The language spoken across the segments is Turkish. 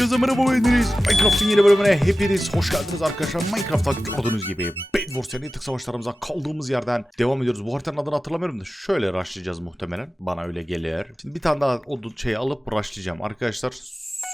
Herkese merhaba bendeniz. Minecraft'ın yeni bölümüne hepiniz hoş geldiniz arkadaşlar. Minecraft'ta gördüğünüz gibi Bed Wars yani tık savaşlarımıza kaldığımız yerden devam ediyoruz. Bu haritanın adını hatırlamıyorum da şöyle rushlayacağız muhtemelen. Bana öyle gelir. Şimdi bir tane daha o şeyi alıp rushlayacağım. Arkadaşlar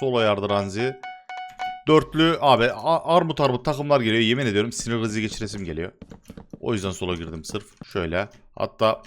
solo yardıranzi. Dörtlü abi armut armut takımlar geliyor. Yemin ediyorum sinir krizi geçiresim geliyor. O yüzden solo girdim sırf. Şöyle. Hatta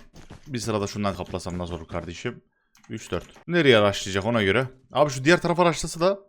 bir sırada şundan kaplasam nasıl olur kardeşim? 3-4. Nereye araçlayacak ona göre? Abi şu diğer tarafa araçlasa da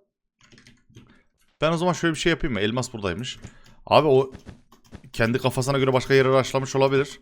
ben o zaman şöyle bir şey yapayım mı? Elmas buradaymış. Abi o kendi kafasına göre başka yere araçlamış olabilir.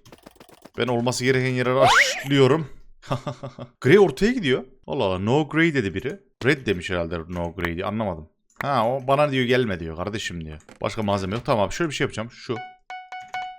Ben olması gereken yere araçlıyorum. Grey ortaya gidiyor. Allah Allah no grey dedi biri. Red demiş herhalde no grey diye anlamadım. Ha o bana diyor gelme diyor kardeşim diyor. Başka malzeme yok. Tamam abi şöyle bir şey yapacağım. Şu.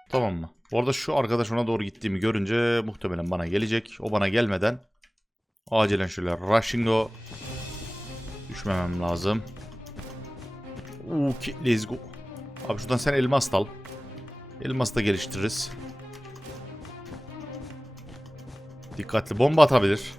Tamam mı? Bu arada şu arkadaş ona doğru gittiğimi görünce muhtemelen bana gelecek. O bana gelmeden acilen şöyle Rushingo düşmemem lazım. Okay, let's go. Abi şuradan sen elmas al. Elmas da geliştiririz. Dikkatli bomba atabilir.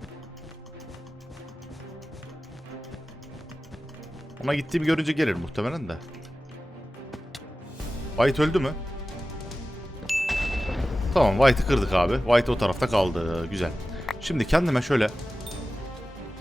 Ona gittiğimi görünce gelir muhtemelen de. White öldü mü? Tamam White'ı kırdık abi. White o tarafta kaldı. Güzel. Şimdi kendime şöyle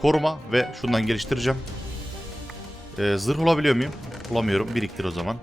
koruma ve şundan geliştireceğim. Ee, zırh olabiliyor muyum? Olamıyorum. Biriktir o zaman.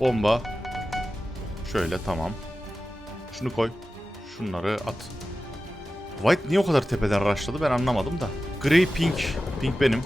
Bomba. Şöyle tamam. Şunu koy. Şunları at. White niye o kadar tepeden rushladı ben anlamadım da. Grey Pink. Pink benim.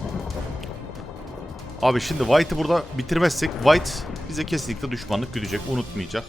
Abi şimdi White'ı burada bitirmezsek White bize kesinlikle düşmanlık güdecek. Unutmayacak.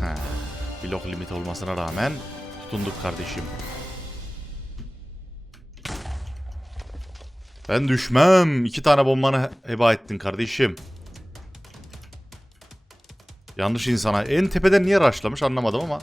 Ha, blok limit olmasına rağmen tutunduk kardeşim. Ben düşmem. İki tane bombanı heba ettin kardeşim. Yanlış insana. En tepeden niye rushlamış anlamadım ama.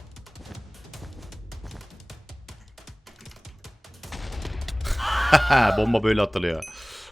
Bomba böyle atılıyor.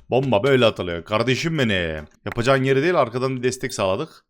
Bomba böyle atılıyor. Kardeşim benim. Yapacağın yeri değil arkadan bir destek sağladık.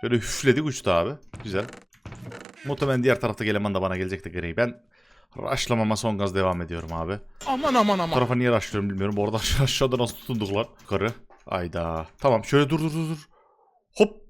Şöyle üfledik uçtu abi. Güzel. Muhtemelen diğer tarafta eleman da bana gelecek de gereği. Ben rushlamama son gaz devam ediyorum abi. Aman aman Bu aman. tarafa niye rushlıyorum bilmiyorum. Aşağı- aşağıda nasıl tutunduk lan? Yukarı. Ayda. Tamam şöyle dur dur dur dur. Hop.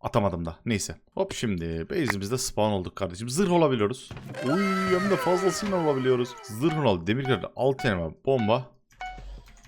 Atamadım da. Neyse. Hop şimdi base'imizde spawn olduk kardeşim. Zırh olabiliyoruz. Uy hem de fazlasıyla olabiliyoruz. Zırh oldu. Demir kılıç. Altı elma. Bomba.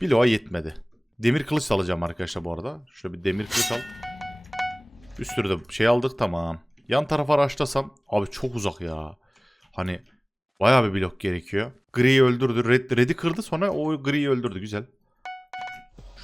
Bloğa yetmedi. Demir kılıç alacağım arkadaşlar bu arada. Şöyle bir demir kılıç al. Üstünü de şey aldık tamam. Yan tarafa araçlasam. Abi çok uzak ya. Hani bayağı bir blok gerekiyor. Gri'yi öldürdü. Red, Red'i kırdı sonra o Gri'yi öldürdü. Güzel.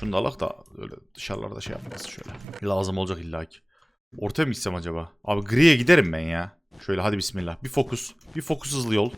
Şunu da alak da öyle dışarılarda şey yapmaz şöyle. Lazım olacak illaki. Ortaya mı gitsem acaba? Abi griye giderim ben ya. Şöyle hadi bismillah. Bir fokus. Bir fokus hızlı yol.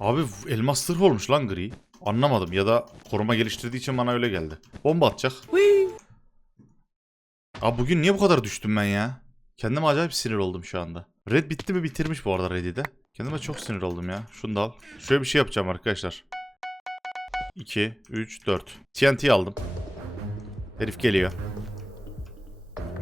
Abi elmas sırf olmuş lan gri. Anlamadım ya da koruma geliştirdiği için bana öyle geldi. Bomba atacak. Abi bugün niye bu kadar düştüm ben ya? Kendime acayip sinir oldum şu anda. Red bitti mi bitirmiş bu arada Red'i de. Kendime çok sinir oldum ya. Şunu da al. Şöyle bir şey yapacağım arkadaşlar. 2, 3, 4. TNT aldım. Herif geliyor.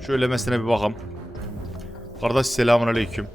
Şöyle mesene bir bakalım. Kardeş selamun aleyküm.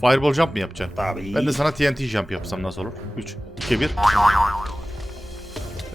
Fireball jump mı yapacaksın? Tabii. Ben de sana TNT jump yapsam nasıl olur? 3, 2, 1.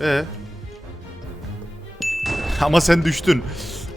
Ee? Ama sen düştün.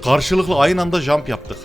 Karşılıklı aynı anda jump yaptık.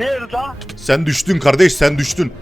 Nerede? Sen düştün kardeş sen düştün.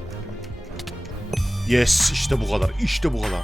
Yes işte bu kadar işte bu kadar.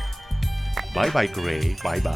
Bye bye Gray bye bye.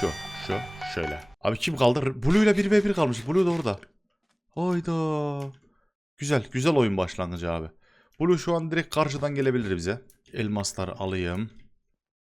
Şu şu şöyle. Abi kim kaldı? Blue ile 1v1 kalmış. Blue da orada. Hayda. Güzel güzel oyun başlangıcı abi. Blue şu an direkt karşıdan gelebilir bize. Elmasları alayım.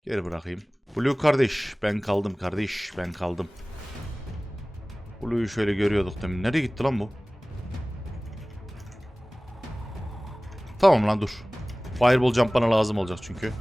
Geri bırakayım. Blue kardeş ben kaldım kardeş ben kaldım. Blue'yu şöyle görüyorduk demin. Nereye gitti lan bu? Tamam lan dur. Fireball jump bana lazım olacak çünkü.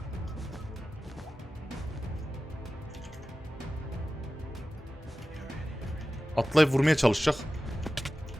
Atlayıp vurmaya çalışacak.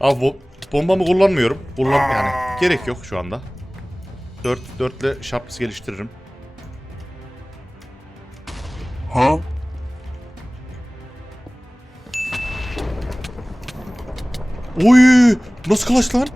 Abi bu bombamı kullanmıyorum. Kullan yani gerek yok şu anda. 4 4 ile sharpness geliştiririm. Ha? Oy! Nasıl kılıç lan?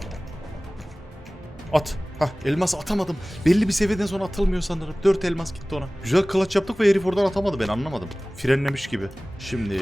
At. Hah elmas atamadım. Belli bir seviyeden sonra atılmıyor sanırım. 4 elmas gitti ona. Güzel kılıç yaptık ve herif oradan atamadı ben anlamadım. Frenlemiş gibi. Şimdi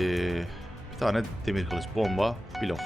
bir tane demir kılıç, bomba, blok.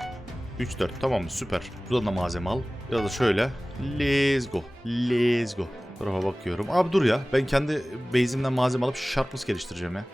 3-4 tamam mı süper. Buradan da malzeme al. Ya da şöyle. Let's go. Let's go. Tarafa bakıyorum. Abi dur ya. Ben kendi base'imden malzeme alıp sharpness geliştireceğim ya.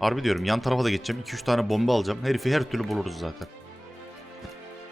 Harbi diyorum yan tarafa da geçeceğim. 2-3 tane bomba alacağım. Herifi her türlü buluruz zaten.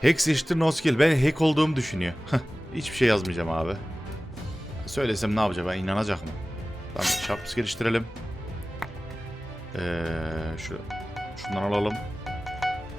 Hex eşittir no skill. Ben hack olduğumu düşünüyor. Hiçbir şey yazmayacağım abi. Söylesem ne yapacak? Ben inanacak mı? Tamam sharpness geliştirelim. Ee, şu, şundan alalım.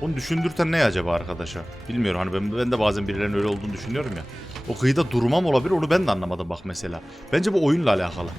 Onu düşündürten ne acaba arkadaşa? Bilmiyorum hani ben, ben de bazen birilerinin öyle olduğunu düşünüyorum ya. O kıyıda durmam olabilir onu ben de anlamadım bak mesela. Bence bu oyunla alakalı.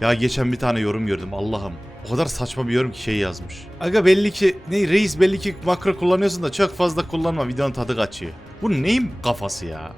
Ya geçen bir tane yorum gördüm Allah'ım. O kadar saçma bir yorum ki şey yazmış. Aga belli ki ne reis belli ki makro kullanıyorsun da çok fazla kullanma videonun tadı kaçıyor. Bu neyin kafası ya?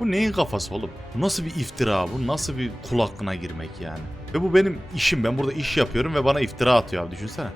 Bu neyin kafası oğlum? Bu nasıl bir iftira? Bu nasıl bir kul hakkına girmek yani? Ve bu benim işim. Ben burada iş yapıyorum ve bana iftira atıyor abi düşünsene.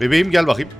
Bebeğim gel bakayım.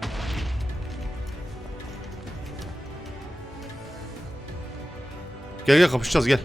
Gel gel kapışacağız gel.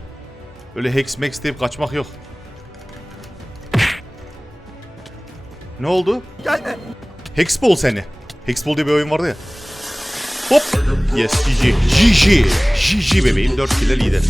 Öyle hex max deyip kaçmak yok. Ne oldu? Gelme. Hexball seni. Hexball diye bir oyun vardı ya. Hop. Yes GG. GG. GG bebeğim. 4 kill'e lider.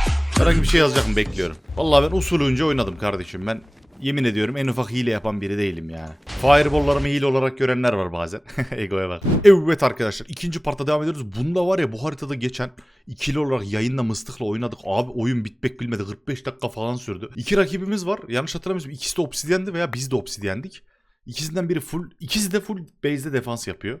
Herhangi bir şey yazacak mı bekliyorum. Vallahi ben usulünce oynadım kardeşim. Ben yemin ediyorum en ufak hile yapan biri değilim yani. Fireball'larımı hile olarak görenler var bazen. Egoya bak. Evet arkadaşlar ikinci parta devam ediyoruz. Bunda var ya bu haritada geçen ikili olarak yayınla mıstıkla oynadık. Abi oyun bitmek bilmedi. 45 dakika falan sürdü. İki rakibimiz var. Yanlış hatırlamıyorsam ikisi de obsidyendi veya biz de obsidyendik. İkisinden biri full, ikisi de full base'de defans yapıyor.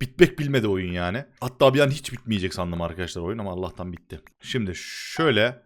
Bitmek bilmedi oyun yani. Hatta bir an hiç bitmeyecek sandım arkadaşlar oyun ama Allah'tan bitti. Şimdi şöyle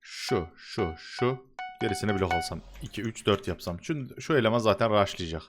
şu, şu, şu. Gerisini blok alsam. 2, 3, 4 yapsam. Çünkü şu eleman zaten rushlayacak.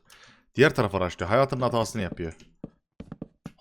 Diğer tarafa rushlıyor. Hayatının hatasını yapıyor.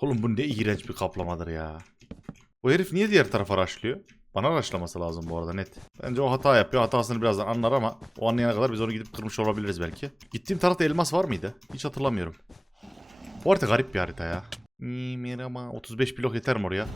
Oğlum bu ne iğrenç bir kaplamadır ya. Bu herif niye diğer tarafa rushlıyor? Bana rushlaması lazım bu arada net. Bence o hata yapıyor. Hatasını birazdan anlar ama o anlayana kadar biz onu gidip kırmış olabiliriz belki. Gittiğim tarafta elmas var mıydı? Hiç hatırlamıyorum. Bu harita garip bir harita ya. Merhaba. 35 blok yeter mi oraya?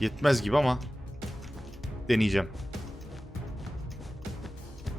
Yetmez gibi ama deneyeceğim.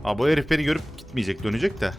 Aa bu herif beni görüp gitmeyecek dönecek de.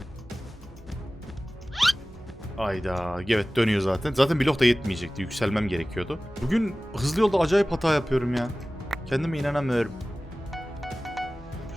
Ayda evet dönüyor zaten. Zaten blok da yetmeyecekti. Yükselmem gerekiyordu. Bugün hızlı yolda acayip hata yapıyorum ya. Kendime inanamıyorum.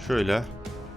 Şöyle.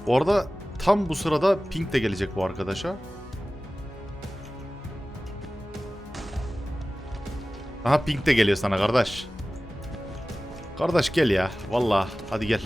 Bu arada tam bu sırada ping de gelecek bu arkadaşa. Aha ping de geliyor sana kardeş. Kardeş gel ya. Vallahi hadi gel.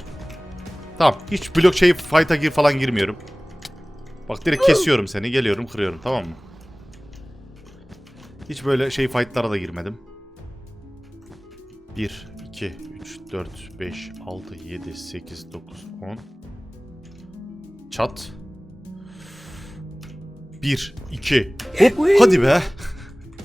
Tamam. Hiç blok şey fight'a gir falan girmiyorum. Bak direkt kesiyorum seni. Geliyorum kırıyorum tamam mı? Hiç böyle şey fight'lara da girmedim. 1, 2, 3, 4, 5, 6, 7, 8, 9, 10. Çat. 1, 2. Hop hadi be.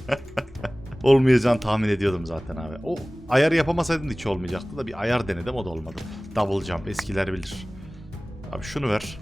Olmayacağını tahmin ediyordum zaten abi. O ayar yapamasaydım hiç olmayacaktı da bir ayar denedim o da olmadı. Double jump eskiler bilir. Abi şunu ver.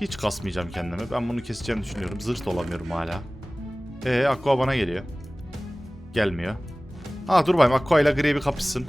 Hiç kasmayacağım kendimi. Ben bunu keseceğimi düşünüyorum. Zırh da olamıyorum hala. Ee Aqua bana geliyor. Gelmiyor. Ha dur bayım Aqua ile Grey bir kapışsın.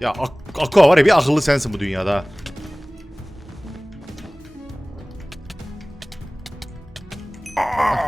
Ya Aqua var ya bir akıllı sensin bu dünyada.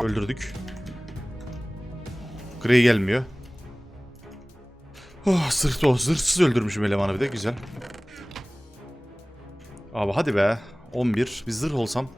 Öldürdük. Grey gelmiyor. Oh, zırh o zırhsız öldürmüşüm elemanı bir de güzel. Abi hadi be. 11. Bir zırh olsam.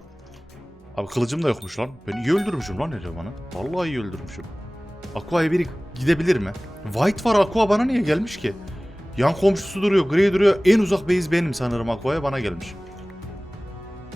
Abi kılıcım da yokmuş lan. Ben iyi öldürmüşüm lan elemanı. Vallahi iyi öldürmüşüm. Aqua'ya biri gidebilir mi? White var Aqua bana niye gelmiş ki? Yan komşusu duruyor, Grey duruyor. En uzak base benim sanırım Aqua'ya bana gelmiş.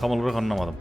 Tam olarak anlamadım.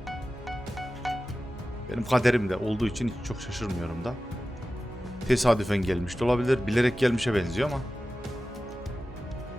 Benim kaderimde olduğu için hiç çok şaşırmıyorum da. Tesadüfen gelmiş de olabilir. Bilerek gelmişe benziyor ama.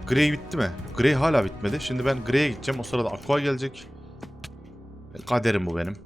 Grey bitti mi? Grey hala bitmedi. Şimdi ben Grey'e gideceğim. O sırada Aqua gelecek. Kaderim bu benim.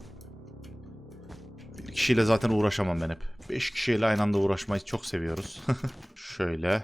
Bir kişiyle zaten uğraşamam ben hep. Beş kişiyle aynı anda uğraşmayı çok seviyoruz. Şöyle.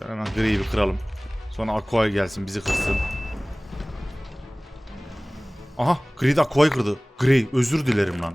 Ben hemen Grey'i bir kıralım. Sonra Aqua gelsin bizi kırsın. Aha Grey de Aqua'yı kırdı. Grey özür dilerim lan.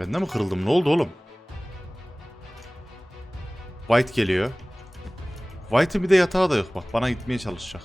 Ben de mi kırıldım? Ne oldu oğlum? White geliyor. White'ın bir de yatağı da yok bak. Bana gitmeye çalışacak.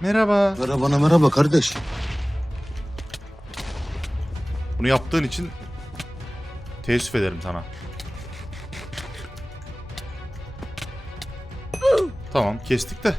Merhaba. Merhaba merhaba kardeş. Bunu yaptığın için teessüf ederim sana. Tamam kestik de.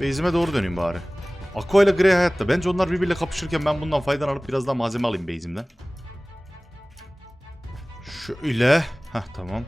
Base'ime doğru döneyim bari. Aqua ile Grey hayatta. Bence onlar birbiriyle kapışırken ben bundan faydalanıp biraz daha malzeme alayım base'imden. Şöyle. Heh tamam.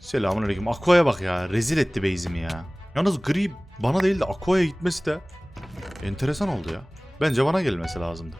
Selamun aleyküm. Aqua'ya bak ya. Rezil etti base'imi ya. Yalnız Gri bana değil de Aqua'ya gitmesi de enteresan oldu ya. Bence bana gelmesi lazımdı.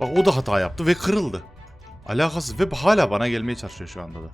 Bak o da hata yaptı ve kırıldı. Alakasız ve hala bana gelmeye çalışıyor şu anda da.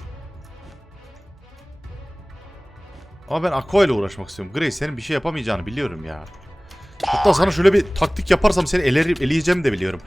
Ama ben Aqua ile uğraşmak istiyorum. Grey senin bir şey yapamayacağını biliyorum ya. Hatta sana şöyle bir taktik yaparsam seni elerim, eleyeceğim de biliyorum.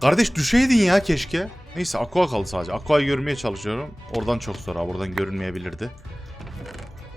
Kardeş düşeydin ya keşke. Neyse Aqua kaldı sadece. Aqua'yı görmeye çalışıyorum. Oradan çok zor abi. Oradan görünmeyebilirdi.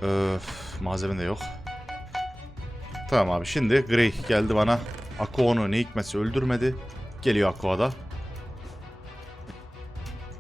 Öf, malzeme de yok. Tamam abi şimdi Grey geldi bana. Aqua onu ne hikmetse öldürmedi. Geliyor Aqua'da.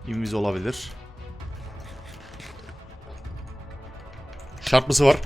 Invis olabilir. Şartlısı var.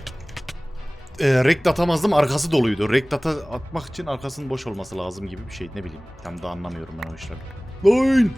Ee, rekt atamazdım arkası doluydu. Rekt ata atmak için arkasının boş olması lazım gibi bir şey. Ne bileyim. Tam da anlamıyorum ben o işleri. Lan!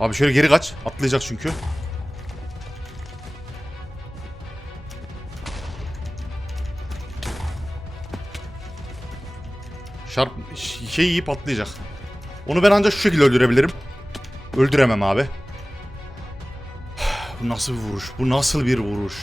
Abi şöyle geri kaç. Atlayacak çünkü. Şarp şey yiyip atlayacak. Onu ben ancak şu şekilde öldürebilirim. Öldüremem abi. Bu nasıl bir vuruş? Bu nasıl bir vuruş?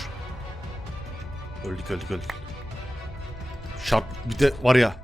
Öldük öldük öldük. Sharp bir de var ya.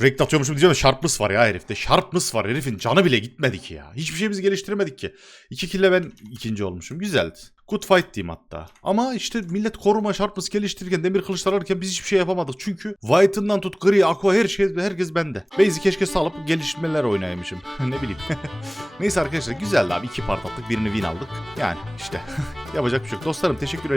Rekt atıyormuşum diyeceğim de Sharpness var ya herifte. Sharpness var herifin canı bile gitmedi ki ya. Hiçbir şeyimizi geliştiremedik ki. İki kille ben ikinci olmuşum. Güzeldi. Good fight diyeyim hatta. Ama işte millet koruma Sharpness geliştirirken demir kılıçlar alırken biz hiçbir şey yapamadık. Çünkü White'ından tut gri, aqua her şey herkes bende. Base'i keşke salıp gelişmeler oynaymışım. ne bileyim. Neyse arkadaşlar güzeldi abi. iki part attık birini win aldık. Yani işte yapacak bir şey yok. Dostlarım teşekkürler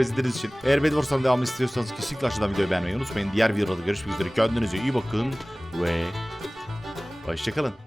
izlediğiniz için. Eğer Bedwars'tan devam istiyorsanız kesinlikle aşağıdan videoyu beğenmeyi unutmayın. Diğer videoda görüşmek üzere. Kendinize iyi bakın ve hoşçakalın.